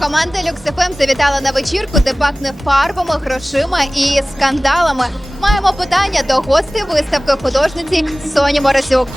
Команда LuxFM завітала на вечірку, де пахне фарбами, грошима і скандалами. Маємо питання до гостей виставки художниці Соні Морозюк.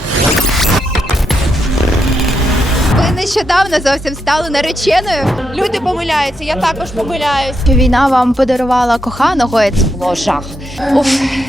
Ви нещодавно зовсім стали нареченою. Люди помиляються, я також помиляюсь. Війна вам подарувала коханого. Було жах.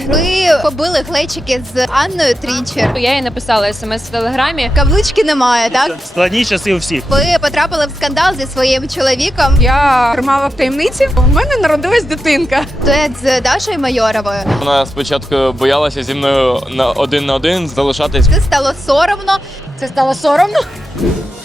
Ви побили глечики з Анною Трінчер. Я їй написала смс в телеграмі. Каблучки немає, так? Складні часи у всіх. Ви потрапили в скандал зі своїм чоловіком. Я тримала в таємниці. У мене народилась дитинка. Дует з Дашою Майоровою. Вона спочатку боялася зі мною на один на один залишатись. Це стало соромно. Це стало соромно.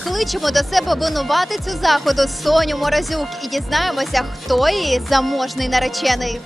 Кличемо до себе винуватицю заходу Соню Морозюк і дізнаємося, хто її заможний наречений.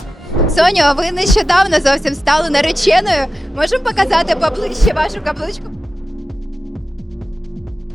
Соню, а ви нещодавно зовсім стали нареченою. Можемо показати поближче вашу каблучку?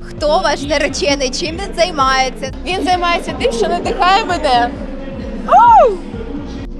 Хто ваш наречений? Чим він займається? Він займається тим, що надихає мене. Оу!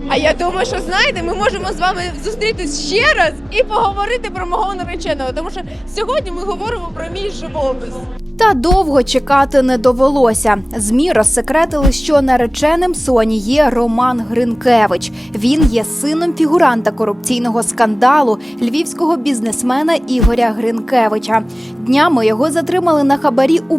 А я думаю, що знаєте, ми можемо з вами зустрітись ще раз і поговорити про мого нареченого, тому що сьогодні ми говоримо про мій живопис. Та довго чекати не довелося. Змі розсекретили, що нареченим Соні є Роман Гринкевич. Він є сином фігуранта корупційного скандалу львівського бізнесмена Ігоря Гринкевича. Днями його затримали на хабарі у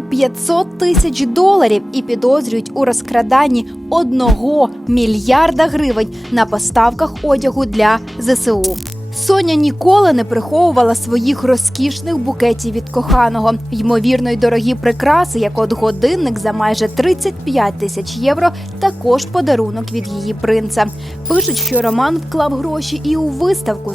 500 тисяч доларів і підозрюють у розкраданні одного мільярда гривень на поставках одягу для ЗСУ. Соня ніколи не приховувала своїх розкішних букетів від коханого. Ймовірно, й дорогі прикраси, як от годинник за майже 35 тисяч євро, також подарунок від її принца. Пишуть, що Роман вклав гроші і у виставку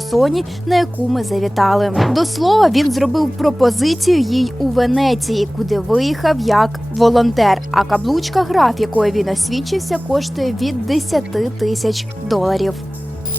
Соні, на яку ми завітали. До слова, він зробив пропозицію їй у Венеції, куди виїхав як волонтер. А каблучка граф, якою він освідчився, коштує від 10 тисяч доларів.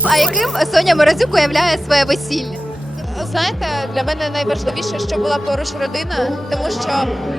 А яким Соня Морозюк уявляє своє весілля? Знаєте, для мене найважливіше, що була поруч родина, тому що,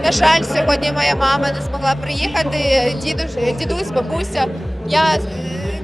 на жаль, сьогодні моя мама не змогла приїхати, дідусь, дідусь, бабуся. Я е,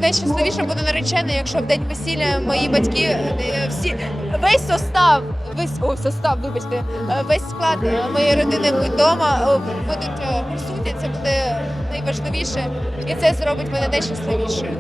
найщасливіше буду наречена, якщо в день весілля мої батьки е, всі весь состав, весь о, состав, вибачте, е, весь склад моєї родини будуть вдома, будуть присутні. Це буде найважливіше, і це зробить мене найщасливішою.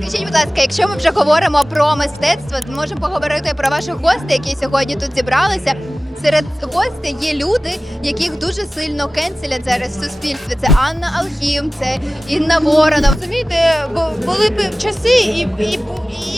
Скажіть, будь ласка, якщо ми вже говоримо про мистецтво, то можемо поговорити про ваших гостей, які сьогодні тут зібралися. Серед гостей є люди, яких дуже сильно кенселять зараз в суспільстві. Це Анна Алхім, це Інна Воронов. Розумієте, бу- були б часи і, і,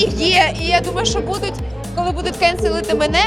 і є. І я думаю, що будуть, коли будуть кенселити мене.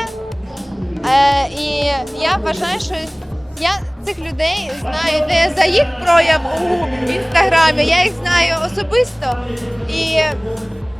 Е, і я вважаю, що я цих людей знаю не за їх прояв у інстаграмі, я їх знаю особисто. І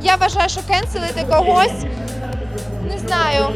я вважаю, що кенселити когось. Не знаю.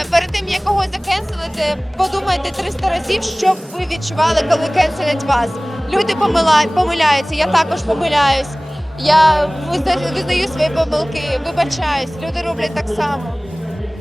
Е, Перед тим як когось закенселити, подумайте 300 разів, що ви відчували, коли кенселять вас. Люди помиляються, я також помиляюсь. Я визнаю свої помилки, вибачаюсь, люди роблять так само.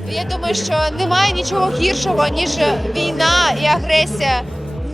Я думаю, що немає нічого гіршого, ніж війна і агресія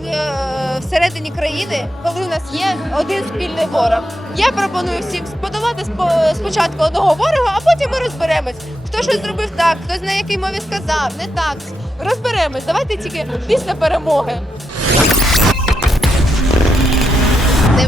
е, всередині країни, коли у нас є один спільний ворог. Я пропоную всім подолати спочатку одного ворога, а потім ми розберемось. Хто щось зробив так, хтось на якій мові сказав, не так. Розберемось. Давайте тільки після перемоги.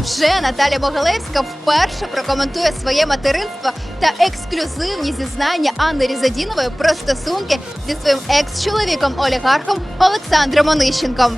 Невже Наталя Могилевська вперше прокоментує своє материнство та ексклюзивні зізнання Анни Різадінової про стосунки зі своїм екс-чоловіком олігархом Олександром Онищенком?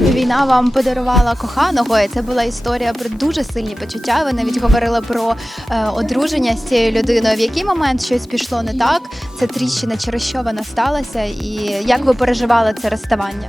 Війна вам подарувала коханого, і це була історія про дуже сильні почуття. Ви навіть говорили про е, одруження з цією людиною. В який момент щось пішло не так? Це тріщина, через що вона сталася, і як ви переживали це розставання?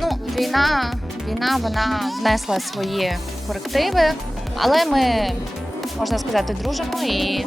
Ну, війна, війна вона внесла свої корективи, але ми, можна сказати, дружимо і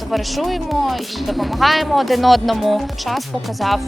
товаришуємо, і допомагаємо один одному. Час показав,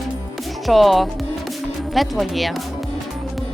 що не твоє.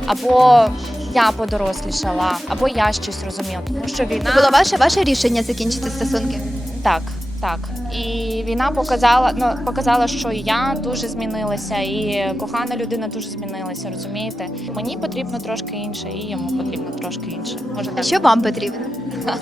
Або я подорослішала, або я щось розуміла. Тому що війна Це було ваше ваше рішення закінчити стосунки? Так, так. І війна показала, ну показала, що я дуже змінилася, і кохана людина дуже змінилася. Розумієте? Мені потрібно трошки інше, і йому потрібно трошки інше. Може А що вам потрібно?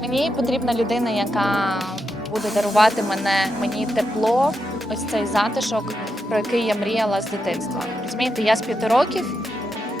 Мені потрібна людина, яка буде дарувати мене мені тепло, ось цей затишок, про який я мріяла з дитинства. Розумієте, я з п'яти років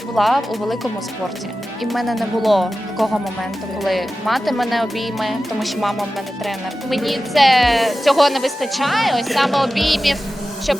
була у великому спорті, і в мене не було такого моменту, коли мати мене обійме, тому що мама в мене тренер. Мені це цього не вистачає. Ось саме обіймів, щоб,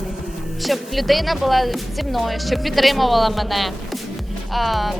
щоб людина була зі мною, щоб підтримувала мене. А,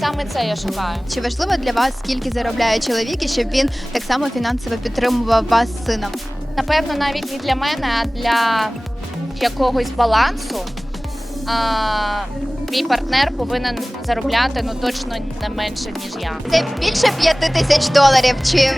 саме це я шукаю. Чи важливо для вас, скільки заробляє чоловік, і щоб він так само фінансово підтримував вас з сином? Напевно, навіть не для мене, а для якогось балансу. А, мій партнер повинен заробляти ну точно не менше, ніж я. Це більше п'яти тисяч доларів. Чи,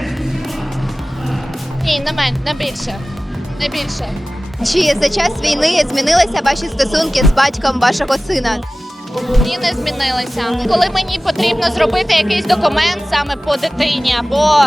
Ні, не менше, не більше. Не більше. чи за час війни змінилися ваші стосунки з батьком вашого сина? Ні, не змінилися. Коли мені потрібно зробити якийсь документ саме по дитині, або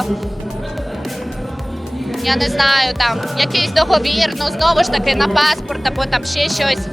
я не знаю, там якийсь договір, ну знову ж таки на паспорт або там ще щось.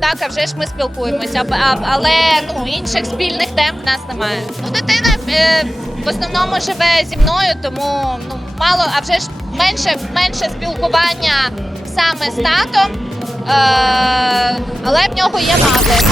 Так, а вже ж ми спілкуємося, але ну інших спільних тем в нас немає. Ну, дитина е, в основному живе зі мною, тому ну мало, а вже ж менше, менше спілкування саме з татом, е, але в нього є мати.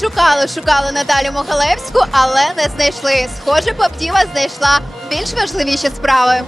Шукали, шукали Наталю Могилевську, але не знайшли. Схоже, Поптіва знайшла більш важливіші справи.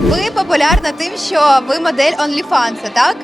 Ви популярна тим, що ви модель OnlyFans, так?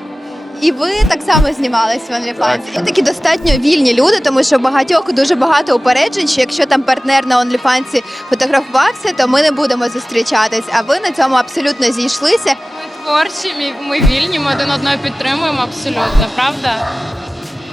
І ви так само знімались в OnlyFans. Так. Ви такі достатньо вільні люди, тому що в багатьох дуже багато упереджень, що якщо там партнер на OnlyFans фотографувався, то ми не будемо зустрічатись. А ви на цьому абсолютно зійшлися. Ми творчі, ми- ми вільні, ми один одного підтримуємо абсолютно, правда?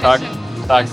Так, так.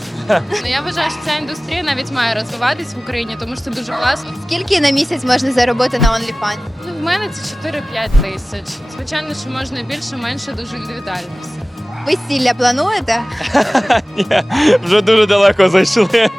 Ну я вважаю, що ця індустрія навіть має розвиватись в Україні, тому що це дуже класно. Скільки на місяць можна заробити на OnlyFans? Ну, в мене це 4-5 тисяч. Звичайно, що можна більше, менше, дуже індивідуально все. Весілля плануєте? Ні, вже дуже далеко зайшли.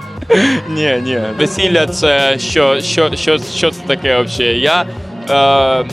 Ні, ні. Весілля це що, що, що, що це таке взагалі? Я е,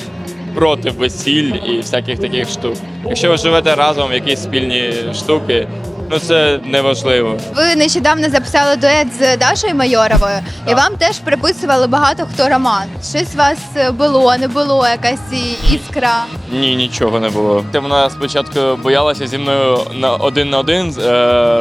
проти весіль і всяких таких штук. Якщо ви живете разом, якісь спільні штуки, ну це неважливо. Ви нещодавно записали дует з Дашою Майоровою, і Так. вам теж приписували багато хто роман. Щось у вас було, не було якась і- іскра. Ні, нічого не було. Вона спочатку боялася зі мною на один на один е,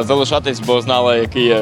залишатись, бо знала, який я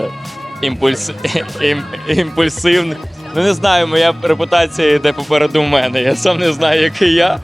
імпульс, ім, імпульсивний. Ну не знаю, моя репутація йде попереду мене. Я сам не знаю, який я.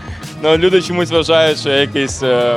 але люди чомусь вважають, що я якийсь е,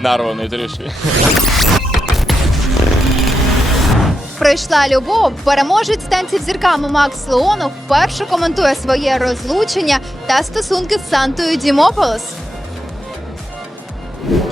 нарваний трішки. Прийшла любов. Переможець танців зірками Макс Леонов вперше коментує своє розлучення та стосунки з Сантою Дімополос.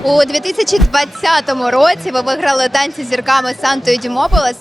У 2020 році ви виграли танці зірками Сантою Дімополос.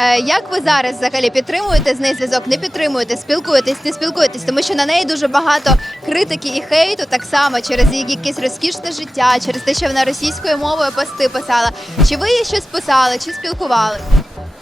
Е, Як ви зараз взагалі підтримуєте з нею зв'язок? Не підтримуєте, спілкуєтесь, не спілкуєтесь, тому що на неї дуже багато критики і хейту, так само через її якесь розкішне життя, через те, що вона російською мовою пости писала. Чи ви їй щось писали, чи спілкували?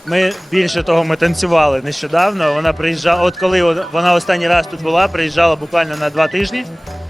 Ми більше того, ми танцювали нещодавно. Вона приїжджала, от коли вона останній раз тут була, приїжджала буквально на два тижні.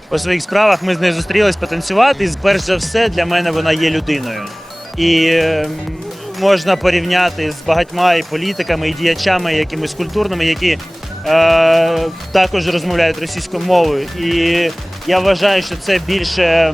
По своїх справах ми з нею зустрілись потанцювати. І перш за все, для мене вона є людиною. І ем, можна порівняти з багатьма і політиками, і діячами, якимись культурними, які е, також розмовляють російською мовою. І я вважаю, що це більше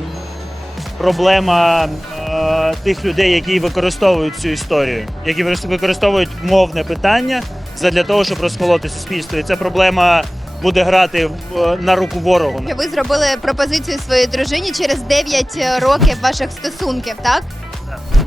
проблема е, тих людей, які використовують цю історію, які використовують мовне питання для того, щоб розколоти суспільство. І ця проблема буде грати в- на руку ворогу. Ви зробили пропозицію своїй дружині через 9 років ваших стосунків, так?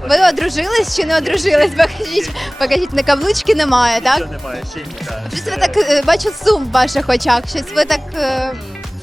Ви одружились чи не одружились? Покажіть, покажіть, на каблучки немає, так? Нічого немає, ще ні, так. Щось ви так е, бачу сум в ваших очах. Щось ви так е,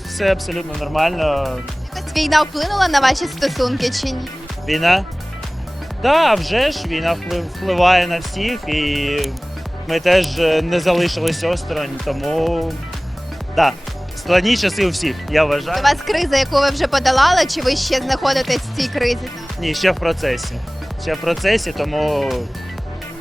Все абсолютно нормально. якось війна вплинула на ваші стосунки чи ні? Війна. Так, вже ж війна вплив- впливає на всіх, і ми теж е, не залишилися осторонь, тому так, складні часи у всіх, я вважаю. У вас криза, яку ви вже подолали, чи ви ще знаходитесь в цій кризі? Ні, ще в процесі. Ще в процесі, тому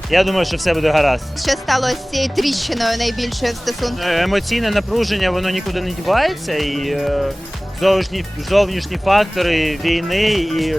я думаю, що все буде гаразд. Що стало з цією тріщиною найбільшою в стосунках? Е, Емоційне напруження воно нікуди не дівається, і е, зовнішні, зовнішні фактори війни, і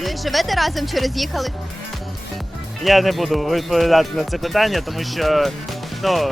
Ви живете разом чи роз'їхали? я не буду відповідати на це питання, тому що Ну,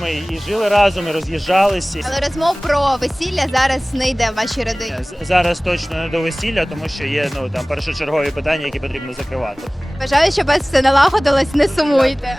ми і жили разом, і роз'їжджалися. Але розмов про весілля зараз не йде в вашій родині. Зараз точно не до весілля, тому що є ну там першочергові питання, які потрібно закривати. Бажаю, щоб у вас все налагодилось, не сумуйте.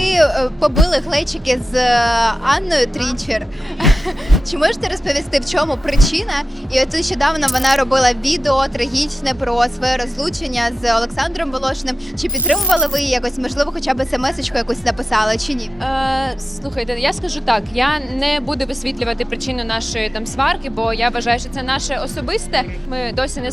Ви е, побили глечики з е, Анною Трінчер. Чи можете розповісти, в чому причина? І от нещодавно вона робила відео трагічне про своє розлучення з Олександром Волошиним. Чи підтримували ви її якось? Можливо, хоча б смс-очку якусь написали чи ні? Е, слухайте, я скажу так: я не буду висвітлювати причину нашої там сварки, бо я вважаю, що це наше особисте. Ми досі не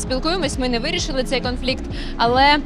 спілкуємось, ми не вирішили цей конфлікт. Але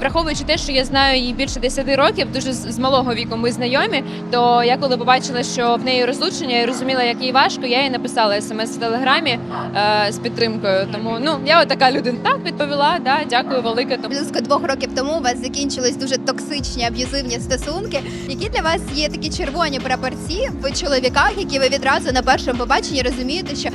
враховуючи те, що я знаю її більше 10 років, дуже з малого віку ми знайомі. То я коли побачила, що в неї розлучення, і розуміла, як їй важко, я їй написала смс в телеграмі е, з підтримкою. Тому ну я отака людина. Так відповіла. Да, дякую велике. Тому Близько двох років тому у вас закінчились дуже токсичні аб'юзивні стосунки. Які для вас є такі червоні прапорці в чоловіках, які ви відразу на першому побаченні розумієте, що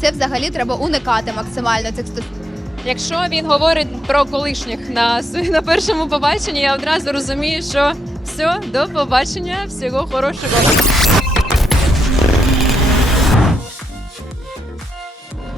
це взагалі треба уникати максимально цих стосунків? Якщо він говорить про колишніх на с- на першому побаченні, я одразу розумію, що все, до побачення, всього хорошого.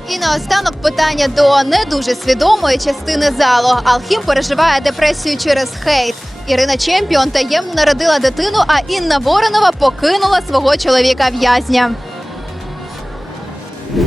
І наостанок питання до не дуже свідомої частини залу. Алхім переживає депресію через хейт. Ірина Чемпіон таємно народила дитину, а Інна Воронова покинула свого чоловіка в'язня.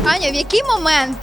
Аня, в який момент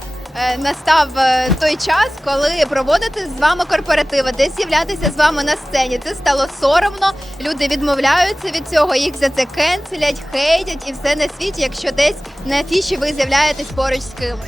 настав е, той час, коли проводити з вами корпоративи, десь з'являтися з вами на сцені? Це стало соромно. Люди відмовляються від цього, їх за це кенселять, хейтять і все на світі, якщо десь на афіші ви з'являєтесь поруч з кимось.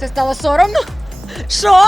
Це стало соромно? Що?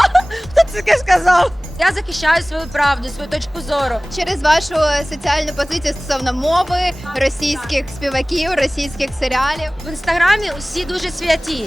Хто це таке сказав? Я захищаю свою правду, свою точку зору. Через вашу е, соціальну позицію стосовно мови, російських співаків, російських серіалів. В інстаграмі усі дуже святі.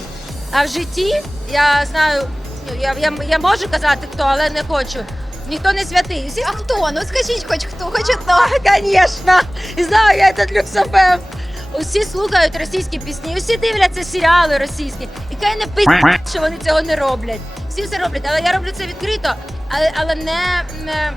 А в житті я знаю, я, я, я можу казати хто, але не хочу. Ніхто не святий. Всі А хто? Ну скажіть, хоч хто, хоч одного. Звісно, знаю я этот люксофем. Усі слухають російські пісні, усі дивляться серіали російські. І хай не пи***, що вони цього не роблять. Всі це роблять, але я роблю це відкрито, але, але не. не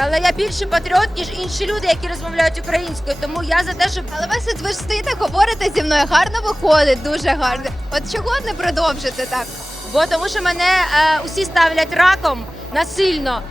але я більше патріот, ніж інші люди, які розмовляють українською. Тому я за те, щоб Але ви ж стоїте, говорите зі мною, гарно виходить, дуже гарно. От чого не продовжити так? Бо тому що мене е, усі ставлять раком насильно.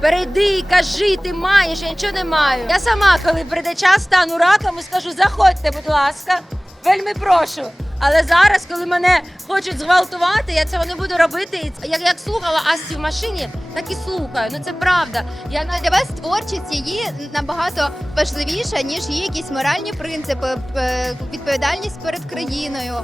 Перейди кажи, ти маєш, я нічого не маю. Я сама, коли прийде час, стану раком і скажу, заходьте, будь ласка, вельми прошу. Але зараз, коли мене хочуть зґвалтувати, я цього не буду робити. І Як, як слухала Асті в машині, так і слухаю. Ну це правда. Я Ну, для вас творчість її набагато важливіша, ніж її якісь моральні принципи, е, відповідальність перед країною.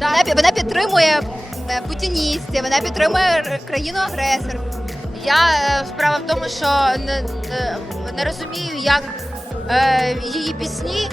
Вона, пі- вона підтримує е, путіністів, вона підтримує країну-агресор. Я е, справа в тому, що не, е, не розумію, як е, її пісні.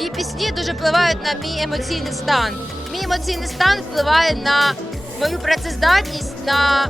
Її пісні дуже впливають на мій емоційний стан. Мій емоційний стан впливає на мою працездатність, на,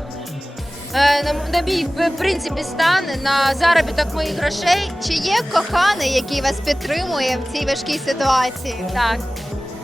е, на, на мій в принципі стан, на заробіток моїх грошей. Чи є коханий, який вас підтримує в цій важкій ситуації? Так,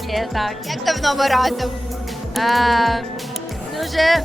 є так. Як давно ви разом? Е, дуже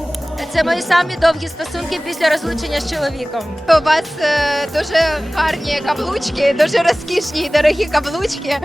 це мої самі довгі стосунки після розлучення з чоловіком. У вас е, дуже гарні каблучки, дуже розкішні і дорогі каблучки.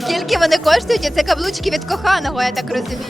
Скільки вони коштують? І це каблучки від коханого, я так розумію.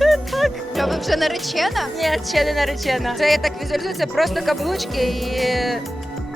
Так. Що ви вже наречена? Ні, ще не наречена. Це я так візуалізую, це просто каблучки і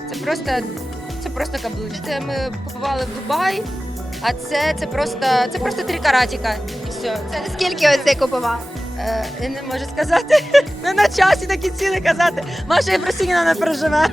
це просто, це просто каблучки. Це ми купували в Дубаї, а це, це просто це просто три каратіка. І все. Це скільки оцей купував? Е, я не можу сказати. Не на часі такі ціни казати. Маша Євросиніна не переживе.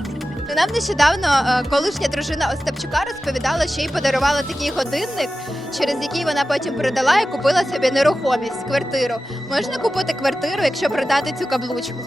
Ну, Нам нещодавно е, колишня дружина Остапчука розповідала, що їй подарувала такий годинник, через який вона потім продала і купила собі нерухомість, квартиру. Можна купити квартиру, якщо продати цю каблучку?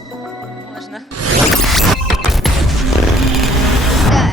Можна.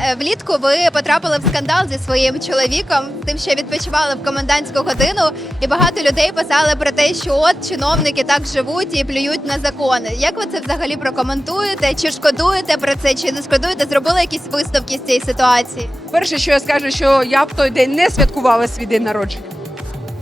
Е, Влітку ви потрапили в скандал зі своїм чоловіком, тим, що відпочивали в комендантську годину, і багато людей писали про те, що от чиновники так живуть і плюють на закони. Як ви це взагалі прокоментуєте? Чи шкодуєте про це, чи не шкодуєте? Зробили якісь висновки з цієї ситуації? Перше, що я скажу, що я в той день не святкувала свій день народження.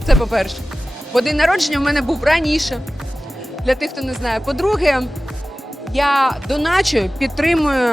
Це по-перше. Бо день народження в мене був раніше. Для тих, хто не знає. По-друге, Я доначу, підтримую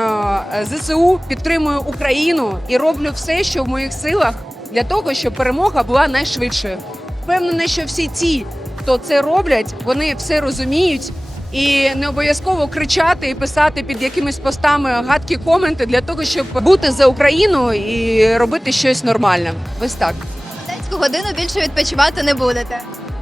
е, ЗСУ, підтримую Україну і роблю все, що в моїх силах для того, щоб перемога була найшвидшою. Впевнена, що всі ті, хто це роблять, вони все розуміють. І не обов'язково кричати і писати під якимись постами гадкі коменти для того, щоб бути за Україну і робити щось нормальне. Ось так. Комендантську годину більше відпочивати не будете.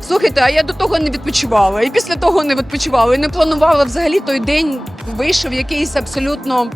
Слухайте, а я до того не відпочивала, і після того не відпочивала, і не планувала взагалі той день вийшов якийсь абсолютно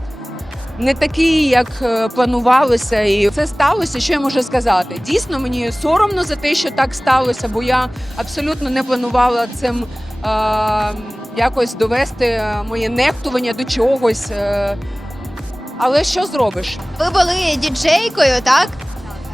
не такий, як е, планувалося. І це сталося. Що я можу сказати? Дійсно, мені соромно за те, що так сталося, бо я абсолютно не планувала цим е, якось довести е, моє нехтування до чогось. Е, але що зробиш? Ви були діджейкою, так?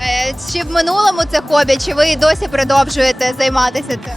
Е, Чи в минулому це хобі, чи ви і досі продовжуєте займатися цим?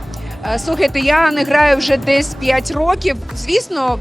Е, Слухайте, я не граю вже десь 5 років. Звісно,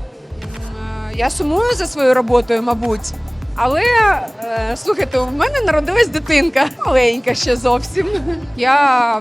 е, я сумую за своєю роботою, мабуть. Але слухайте, у мене народилась дитинка маленька ще зовсім. Я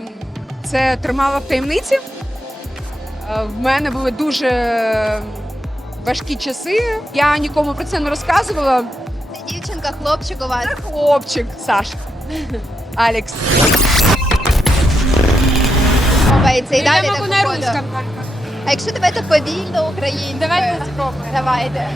це тримала в таємниці. В мене були дуже важкі часи. Я нікому про це не розказувала. Це дівчинка, хлопчик у вас. Хлопчик, Сашка, Алекс. Мовається і далі Я так на русском. А якщо давайте повільно українською? Давайте спробуємо. Давайте.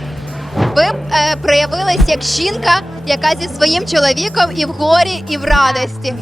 Ви е, проявились як жінка, яка зі своїм чоловіком і в горі, і в радості.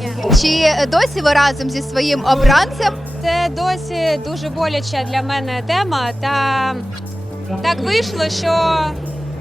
Чи досі ви разом зі своїм обранцем? Це досі дуже боляча для мене тема. Та так вийшло, що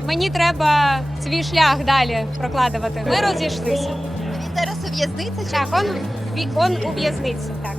мені треба свій шлях далі прокладувати. Ми розійшлися. Зараз у в'язниці? Так, он, він у в'язниці. Так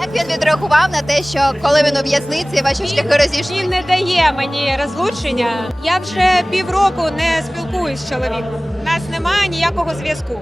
як він відреагував на те, що коли він у в'язниці, ваші шляхи розійшли? він не дає мені розлучення. Я вже півроку не спілкуюсь з чоловіком. У нас немає ніякого зв'язку.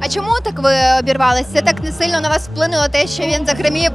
А чому так ви обірвалися? Це так не сильно на вас вплинуло те, що він загримів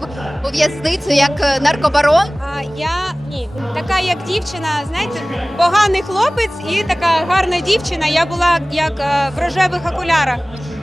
у в'язницю як е, наркобарон? А я ні, така як дівчина, знаєте, поганий хлопець і така гарна дівчина. Я була як е, в рожевих окулярах.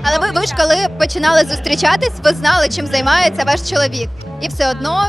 Але ви, ви ж коли починали зустрічатись, ви знали, чим займається ваш чоловік, і все одно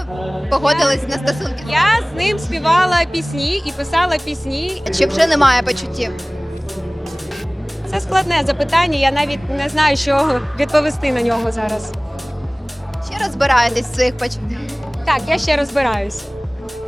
погодились на стосунки. Я з ним співала пісні і писала пісні. Чи вже немає почуттів? Це складне запитання. Я навіть не знаю, що відповісти на нього зараз. Чи розбираєтесь в своїх почуттях? Так, я ще розбираюсь.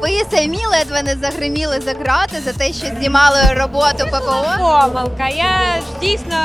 Ви самі ледве не загриміли за грати за те, що знімали роботу ППО. Помилка. Я ж дійсно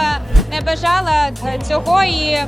не бажала е, цього і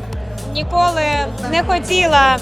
ніколи не хотіла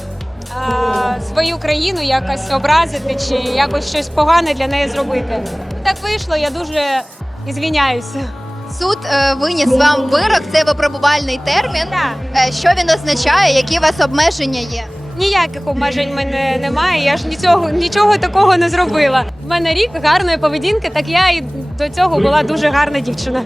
а, свою країну якось образити чи якось щось погане для неї зробити. Так вийшло, я дуже ізвиняюся. Суд е, виніс вам вирок, це випробувальний термін. Так. Е, що він означає, які у вас обмеження є? Ніяких обмежень в мене немає. Я ж нічого, нічого такого не зробила. В мене рік гарної поведінки, так я і до цього була дуже гарна дівчина.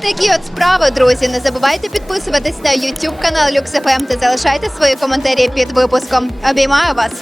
Такі от справи, друзі. Не забувайте підписуватись на YouTube канал LuxFM та залишайте свої коментарі під випуском. Обіймаю вас.